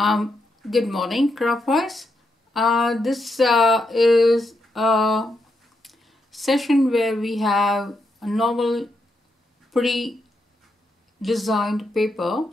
Um, good morning, Craftwise. Uh, this uh, is a session where we have a novel pre-designed paper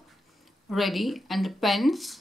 ready and the pens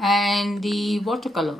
and the watercolor.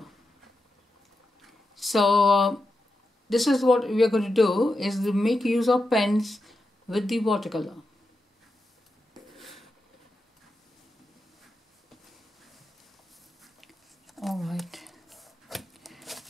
So uh, this is what we are going to do is to make use of pens with the watercolor.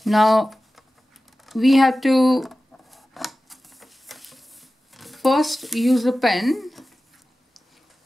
Now we have to first use a pen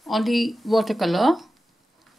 on the watercolor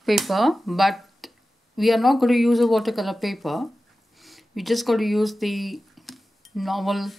paper but we are not going to use a watercolor paper. We just going to use the normal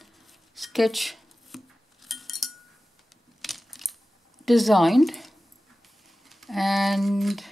sketch designed and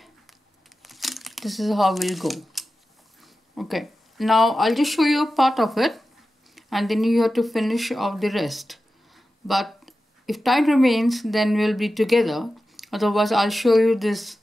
this is how we'll go. Okay now I'll just show you a part of it and then you have to finish off the rest. But if time remains then we'll be together. Otherwise I'll show you this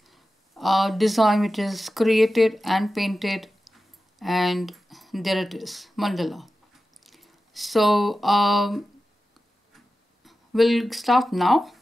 uh, design which is created and painted and there it is mandala. So um, we'll start now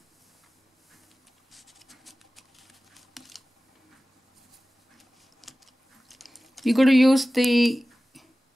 you're going to use the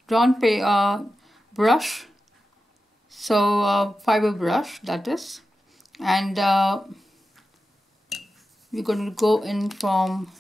drawn pay uh, brush. So uh, fiber brush that is. And uh, we're going to go in from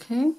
okay